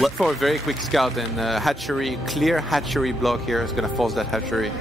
Going for a very quick scout and uh, hatchery, clear hatchery block here is going to force that hatchery.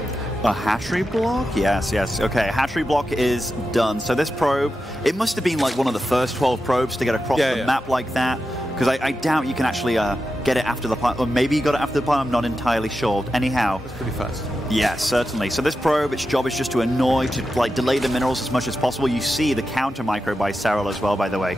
A hatchery block? Yes, yes. Okay, hatchery block is done. So this probe, it must have been like one of the first 12 probes to get across yeah, the yeah. map like that. Because I, I, doubt you can actually uh, get it after the pile. Or maybe you got it after the pile, I'm not entirely sure. Anyhow. It's pretty fast. Yes, certainly. So this probe, its job is just to annoy, to like delay the minerals as much as possible. You see the counter micro by Serral as well, by the way.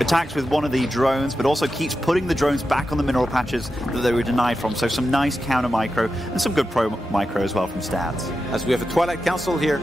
Attacks with one of the drones, but also keeps putting the drones back on the mineral patches that they were denied from. So some nice counter micro and some good pro micro as well from stats. As we have a Twilight Council here.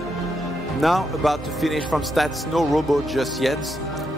Now about to finish from stats. No robo just yet.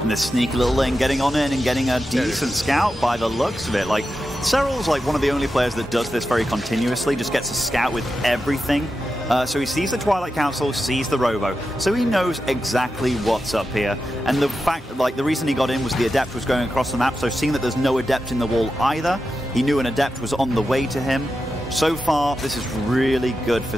And this sneaky little lane getting on in and getting a decent scout by the looks of it. Like, Serral's like one of the only players that does this very continuously, just gets a scout with everything. Uh, so he sees the Twilight Council, sees the Robo, so he knows exactly what's up here. And the fact, like, the reason he got in was the Adept was going across the map, so seeing that there's no Adept in the wall either, he knew an Adept was on the way to him. So far, this is really good for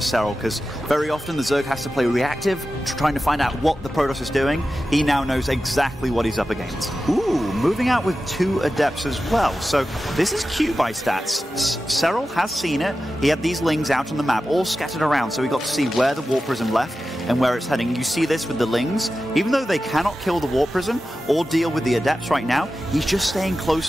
Serral because very often the Zerg has to play reactive, trying to find out what the Protoss is doing. He now knows exactly what he's up against. Ooh, moving out with two Adepts as well. So this is cute by stats. Serral has seen it. He had these lings out on the map, all scattered around, so he got to see where the Warp Prism left and where it's heading. You see this with the Lings. Even though they cannot kill the Warp Prism or deal with the Adepts right now, he's just staying close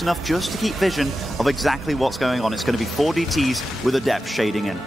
enough just to keep vision of exactly what's going on. It's going to be four DTs with Adept shading in.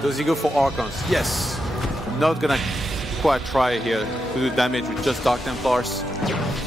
Does he go for Archons? Yes. Not gonna quite try here to do damage with just Dark Templars.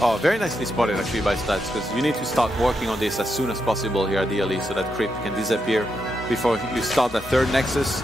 Oh, very nicely spotted actually by stats, because you need to start working on this as soon as possible here ideally, so that Crypt can disappear before you start the third Nexus.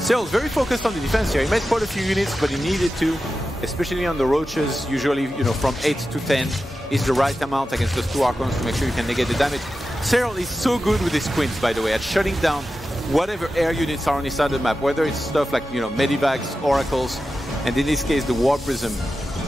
Serral's very focused on the defense here. He made quite a few units, but he needed to, especially on the roaches. Usually, you know, from 8 to 10 is the right amount against those two Archons to make sure you can negate the damage. Serral is so good with his Queens, by the way, at shutting down whatever air units are on his side of the map, whether it's stuff like, you know, Medivacs, Oracles, and in this case, the Warp Prism.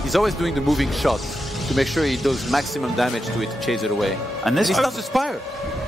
He's always doing the moving shots to make sure he does maximum damage to it to chase it away. And this he starts to Spire.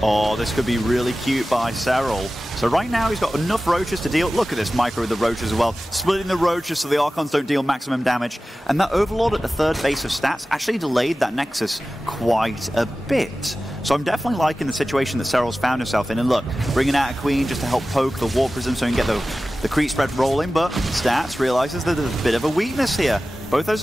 Oh, this could be really cute by Serral. So right now he's got enough roaches to deal. Look at this micro with the roaches as well. Splitting the roaches so the Archons don't deal maximum damage. And that Overlord at the third base of stats actually delayed that Nexus quite a bit. So I'm definitely liking the situation that Serral's found himself in. And look, bringing out a Queen just to help poke the Warp Prism so he can get the, the creep spread rolling. But Stats realizes that there's a bit of a weakness here. Both those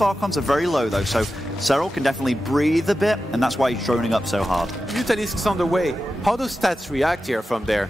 Archons are very low though, so Serral can definitely breathe a bit, and that's why he's droning up so hard. Mutalisks on the way. How do stats react here from there?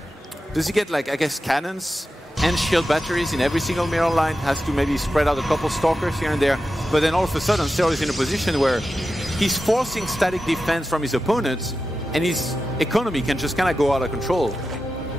Does he get, like, I guess, cannons and shield batteries in every single mineral line? Has to maybe spread out a couple stalkers here and there. But then all of a sudden, Serral is in a position where he's forcing static defense from his opponents, and his economy can just kind of go out of control.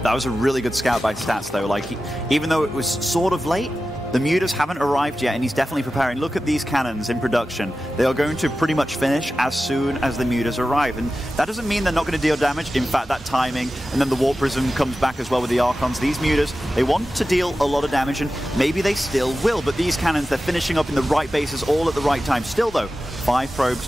That was a really good scout by Stats, though. Like, he, even though it was sort of late, the mutas haven't arrived yet, and he's definitely preparing. Look at these cannons in production. They are going to pretty much finish as soon as the mutas arrive. And that doesn't mean they're not going to deal damage. In fact, that timing, and then the Warp Prism comes back as well with the Archons. These mutas, they want to deal a lot of damage, and maybe they still will. But these cannons, they're finishing up in the right bases all at the right time. Still, though, five probes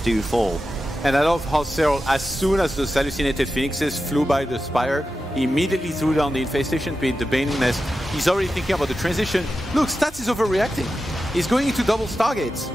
do fall. And I love how Serral, as soon as those hallucinated phoenixes flew by the spire, he immediately threw down the infestation pit, the Baneling Nest. He's already thinking about the transition. Look, Stats is overreacting. He's going into double Stargates.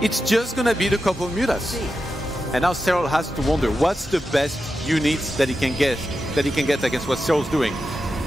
It's just gonna be the couple mutas. And now Serral has to wonder what's the best units that he can get that he can get against what Serral's doing.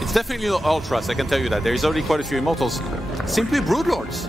It's definitely not Ultras, I can tell you that. There is already quite a few Immortals. Simply Broodlords.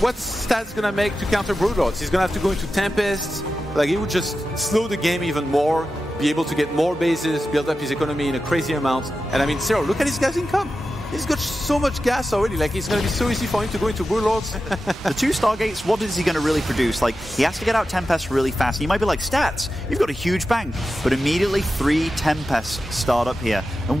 What's Stats gonna make to counter Broodlords? He's gonna have to go into Tempest. Like he would just slow the game even more, be able to get more bases, build up his economy in a crazy amount. And I mean, Serral, look at his gas income. He's got so much gas already. Like it's gonna be so easy for him to go into Broodlords. the two Stargates, what is he gonna really produce? Like he has to get out Tempest really fast. And you might be like, stats, you've got a huge bank, but immediately three Tempests start up here, and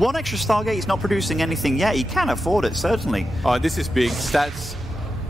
one extra Stargate is not producing anything yet. He can afford it certainly. Oh, this is big. Stats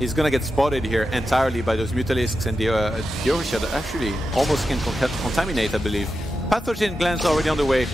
is gonna get spotted here entirely by those Mutalisks and the uh, that actually almost can con contaminate, I believe. Pathogen glands already on the way.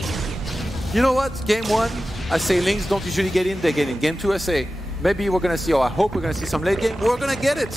You know what? Game one, I say Lings don't usually get in, they get in. Game two, I say maybe we're gonna see, or I hope we're gonna see some late game. We're gonna get it.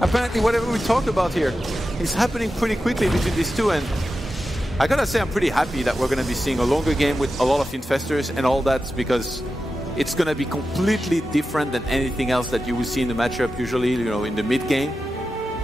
Apparently, whatever we talk about here is happening pretty quickly between these two, and I gotta say I'm pretty happy that we're gonna be seeing a longer game with a lot of infestors and all that because it's going to be completely different than anything else that you will see in the matchup usually, you know, in the mid game.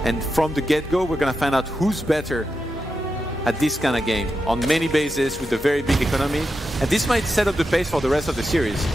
And from the get-go, we're going to find out who's better at this kind of game on many bases with a very big economy. And this might set up the pace for the rest of the series.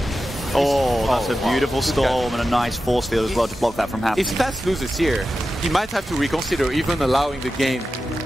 Oh, that's Oh, a beautiful guy. storm and a nice force field as well to block that from happening. If Stats loses here, he might have to reconsider even allowing the game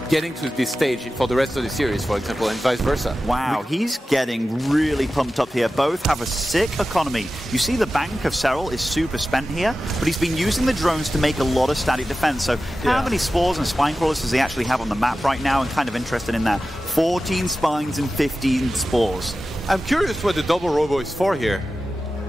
getting to this stage for the rest of the series, for example, and vice versa. Wow, he's getting really pumped up here. Both have a sick economy. You see the bank of Serral is super spent here, but he's been using the drones to make a lot of static defense. So how Yeah. many spores and spine crawlers does he actually have on the map right now? And kind of interested in that. 14 spines and 15 spores. I'm curious what the double robo is for here.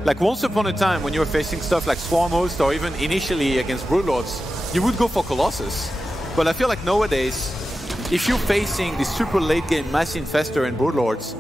Like once upon a time, when you were facing stuff like Swarm Host or even initially against Broodlords, you would go for Colossus. But I feel like nowadays, if you're facing the super late game Mass Infestor and Broodlords,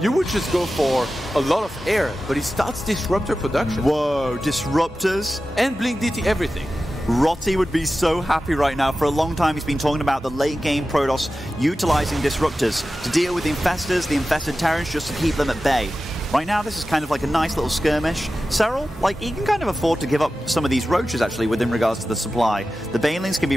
you would just go for a lot of air, but it starts Disruptor production. Whoa, disruptors. And Blink DT everything. Rotti would be so happy right now. For a long time, he's been talking about the late game Protoss utilizing disruptors to deal with the infestors, the infested Terrans, just to keep them at bay. Right now, this is kind of like a nice little skirmish. Serral, like, he can kind of afford to give up some of these roaches, actually, within regards to the supply. The Banelings can be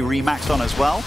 remaxed on as well.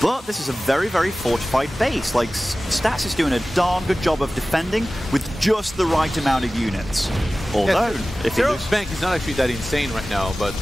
But this is a very, very fortified base. Like, Stats is doing a darn good job of defending with just the right amount of units. Although, if he Zero's bank is not actually that insane right now, but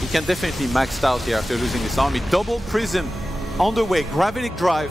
he can definitely max out here after losing this army. Double Prism on the way, Gravitic Drive.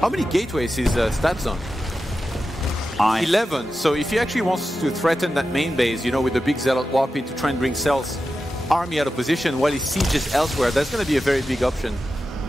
How many gateways is uh, Stats on? I 11. So if he actually wants to threaten that main base, you know, with the big Zealot Warpy to try and bring Cell's army out of position while he sieges elsewhere, that's going to be a very big option.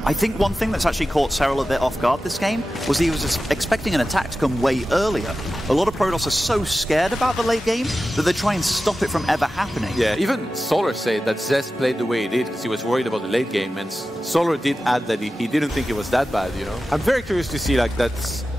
I think one thing that's actually caught Serral a bit off guard this game was he was expecting an attack to come way earlier. A lot of Protoss are so scared about the late game that they try and stop it from ever happening. Yeah, even Solar said that Zest played the way he did because he was worried about the late game, and Solar did add that he, he didn't think it was that bad, you know. I'm very curious to see like that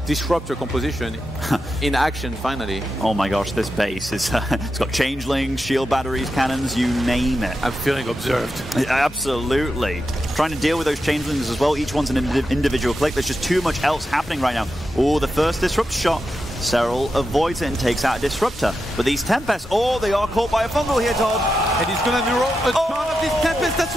disruptor composition in action finally. Oh my gosh, this base is it's got changelings, shield batteries, cannons, you name it. I'm feeling observed. Absolutely. Trying to deal with those changelings as well. Each one's an indi- individual click. There's just too much else happening right now. Oh, the first disrupt shot. Serral avoids it and takes out a disruptor. But these Tempests, oh, they are caught by a fungal here, Todd. And he's gonna neural uh, oh! a ton of these tempests. That's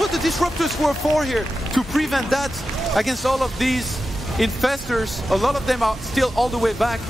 what the disruptors were for here, to prevent that against all of these infestors. A lot of them are still all the way back.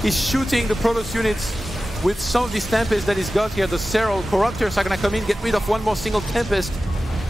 He's shooting the Protoss units with some of these tempests that he's got here. The Serral Corruptors are gonna come in, get rid of one more single tempest.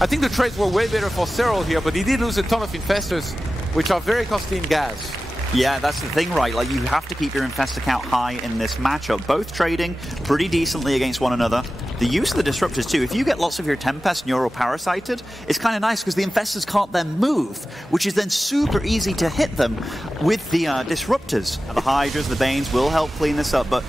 I think the trades were way better for Serral here, but he did lose a ton of infestors, which are very costly in gas. Yeah, that's the thing, right? Like, you have to keep your infestor count high in this matchup. Both trading pretty decently against one another. The use of the disruptors, too. If you get lots of your Tempest Neural Parasited, it's kind of nice because the infestors can't then move, which is then super easy to hit them with the uh, disruptors. The Hydras, the Banes will help clean this up, but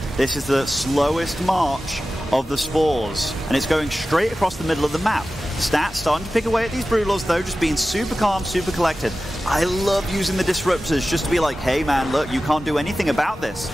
this is the slowest march of the spores, and it's going straight across the middle of the map. Stats starting to pick away at these Broodlords, though, just being super calm, super collected. I love using the disruptors just to be like, hey man, look, you can't do anything about this.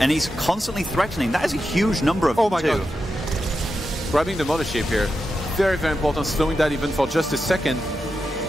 And he's constantly threatening. That is a huge number of Oh them, my too. god. Grabbing the mothership here. Very, very important. Slowing that even for just a second.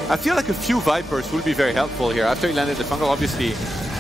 I feel like a few Vipers will be very helpful here. After he landed the Fungal, obviously,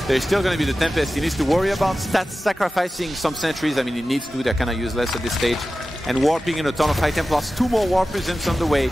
there's still going to be the Tempest. He needs to worry about stats sacrificing some sentries. I mean, he needs to. They're kind of useless at this stage. And warping in a ton of high temp plus two more Warp Prisms on the way.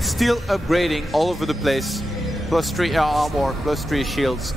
Still upgrading all over the place. Plus three armor, plus three shields.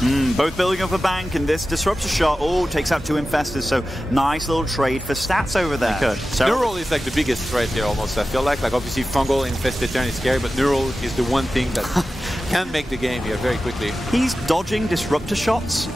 Hmm, both building up a bank, and this disruptor shot, oh, takes out two infestors. So nice little trade for stats over there. Good. So Neural is like the biggest threat here almost, I feel like. Like obviously fungal infested Terran is scary, but Neural is the one thing that can make the game here very quickly. he's dodging disruptor shots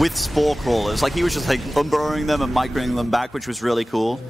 with spore crawlers. Like he was just like unburrowing them and microing them back, which was really cool.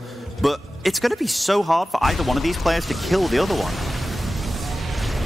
But it's going to be so hard for either one of these players to kill the other one.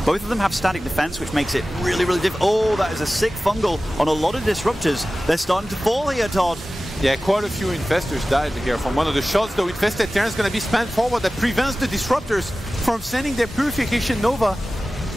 Both of them have static defense, which makes it really, really difficult. Oh, that is a sick fungal on a lot of disruptors. They're starting to fall here, Todd. Yeah, quite a few infestors died here from one of the shots, though infested Terran is going to be spanned forward that prevents the disruptors from sending their purification nova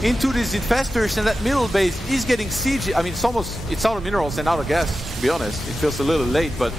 into these infestors and that middle base is getting siege. I mean, it's almost, it's out of minerals and out of gas, to be honest. It feels a little late, but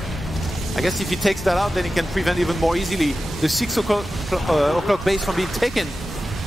I guess if he takes that out, then he can prevent even more easily the 6 o'clock, uh, base from being taken.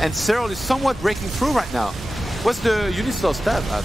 And Serral is somewhat breaking through right now. What's the Unislaw stat at?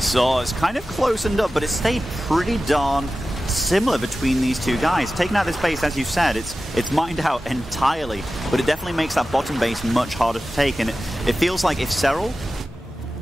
So it's kind of closened up, but it stayed pretty darn similar between these two guys. Taking out this base, as you said, it's it's mined out entirely, but it definitely makes that bottom base much harder to take. And it, it feels like if Serral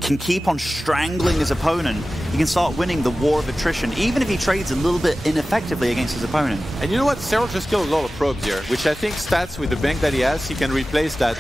can keep on strangling his opponent, he can start winning the war of attrition, even if he trades a little bit ineffectively against his opponent. And you know what? Serral just killed a lot of probes here, which I think stats with the bank that he has, he can replace that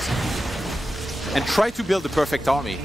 and try to build the perfect army.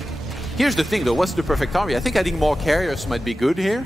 Here's the thing though, what's the perfect army? I think adding more carriers might be good here.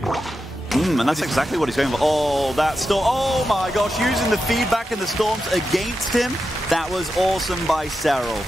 Mm, and that's exactly what he's going for. Oh, that storm. Oh my gosh, using the feedback and the storms against him. That was awesome by Serral.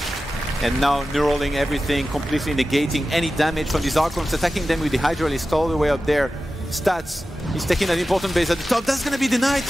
And now neuraling everything, completely negating any damage from these Archons, attacking them with the Hydralisk all the way up there. Stats, he's taking an important base at the top. That's going to be denied.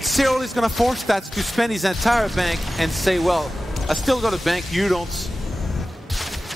Serral is going to force Stats to spend his entire bank and say, well, I still got a bank, you don't.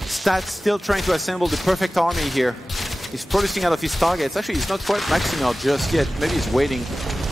Stats still trying to assemble the perfect army here. He's producing out of his targets. Actually, he's not quite maxing out just yet. Maybe he's waiting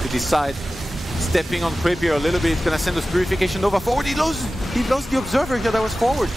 to decide. Stepping on Creepier a little bit. Gonna send his Purification Nova forward. He lost, he lost the Observer here that was forward.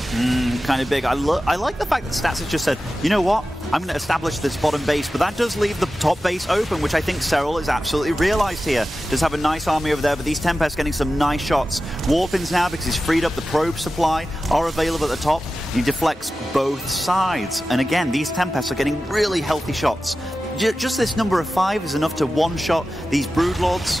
Mm, kind of big. I, I like the fact that Stats has just said, you know what? I'm going to establish this bottom base, but that does leave the top base open, which I think Serral is absolutely realized here. Does have a nice army over there, but these Tempests getting some nice shots. Warpins now, because he's freed up the probe supply, are available at the top. He deflects both sides. And again, these Tempests are getting really healthy shots. Just this number of five is enough to one-shot these Broodlords.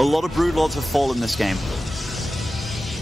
A lot of Broodlords have fallen this game.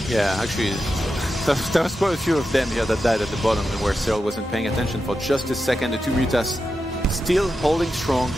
Yeah, actually, there was quite a few of them here that died at the bottom and where Serral wasn't paying attention for just a second. The two Mutas still holding strong.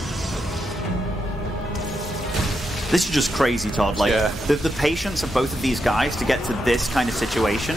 This is just crazy, Todd. Like, yeah. the, the patience of both of these guys to get to this kind of situation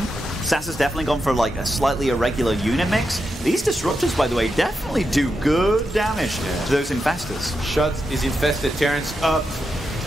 Stats has definitely gone for like a slightly irregular unit mix. These disruptors, by the way, definitely do good damage yeah. to those infestors. Shut is infested Terrans up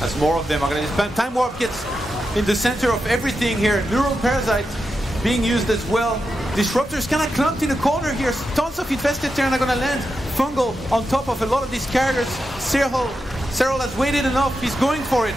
as more of them are going to spend. Time Warp gets in the center of everything here. Neural Parasite being used as well. Disruptors kind of clumped in a corner here. Tons of infested Terran are going to land. Fungal on top of a lot of these carriers. Serral, Serral has waited enough. He's going for it.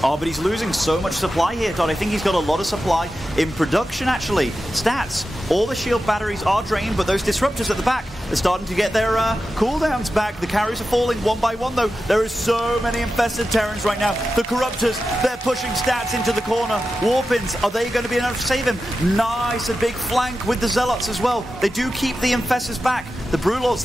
Oh, but he's losing so much supply here, Todd. I think he's got a lot of supply in production, actually. Stats, all the shield batteries are drained, but those disruptors at the back are starting to get their uh, cooldowns back. The carriers are falling one by one, though. There are so many infested Terrans right now. The Corruptors, they're pushing Stats into the corner. Warpins, are they going to be enough to save him? Nice, a big flank with the Zealots as well. They do keep the Infestors back. The Broodlords,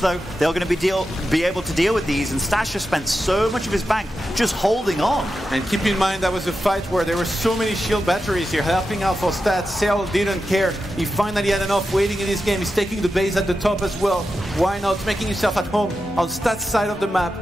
though, they're going to be deal be able to deal with these, and Stasha spent so much of his bank just holding on. And keep in mind, that was a fight where there were so many shield batteries here helping out for stats. Serral didn't care. He finally had enough waiting in this game. He's taking the base at the top as well. Why not? Making himself at home on stats side of the map.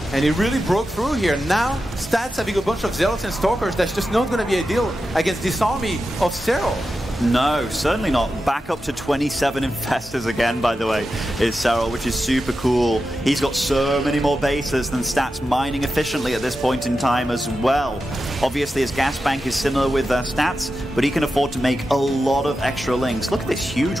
And he really broke through here. Now, Stats having a bunch of Zealots and Stalkers, that's just not going to be ideal against this army of Serral. No, certainly not. Back up to 27 infestors again, by the way, is Serral, which is super cool. He's got so many more bases than Stats mining efficiently at this point in time as well. Obviously, his gas bank is similar with uh, Stats, but he can afford to make a lot of extra lings. Look at this huge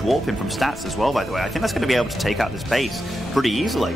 warping from Stats as well, by the way. I think that's going to be able to take out this base pretty easily.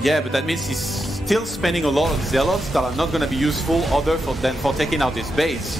Yeah, but that means he's still spending a lot of Zealots that are not going to be useful other for, than for taking out this base.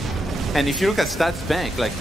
And if you look at Stats Bank, like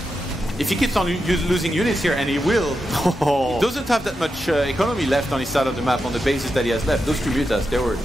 if he keeps on losing units here, and he will, oh. he doesn't have that much uh, economy left on his side of the map on the bases that he has left. Those two mutas, they were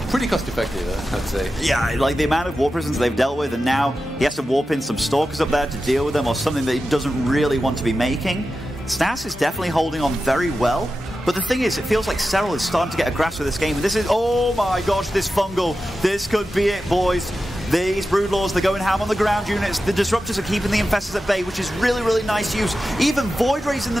pretty cost effective, uh, I'd say. Yeah, like the amount of Warp Prisms they've dealt with, and now he has to warp in some stalkers up there to deal with them, or something that he doesn't really want to be making. Stats is definitely holding on very well. But the thing is, it feels like Serral is starting to get a grasp of this game. And this is, oh my gosh, this fungal. This could be it, boys. These Broodlords, they're going ham on the ground units. The Disruptors are keeping the Infestors at bay, which is really, really nice use. Even Void Rays in the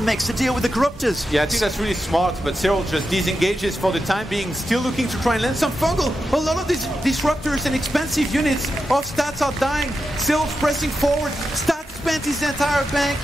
mix to deal with the Corruptors. Yeah, I think that's really smart, but Serral just disengages for the time being, still looking to try and land some fungal. A lot of these Disruptors and expensive units of stats are dying. Serral's pressing forward. Stats spent his entire bank.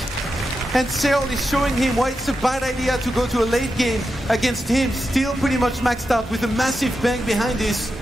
And Serral is showing him why it's a bad idea to go to a late game against him. Still pretty much maxed out with a massive bank behind this.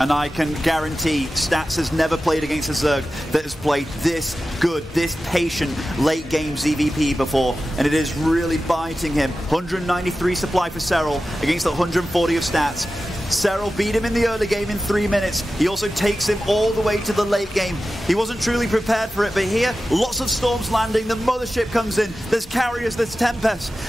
And I can guarantee Stats has never played against a Zerg that has played this good, this patient late game ZVP before. And it is really biting him. 193 supply for Serral against the 140 of Stats. Serral beat him in the early game in three minutes. He also takes him all the way to the late game. He wasn't truly prepared for it, but here, lots of storms landing. The mothership comes in. There's carriers, there's Tempest.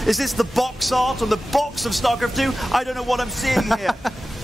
Is this the box art on the box of StarCraft 2? I don't know what I'm seeing here.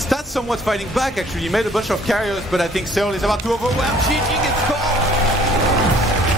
Stats somewhat fighting back, actually. He made a bunch of carriers, but I think Serral is about to overwhelm. GG gets called.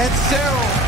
And Serral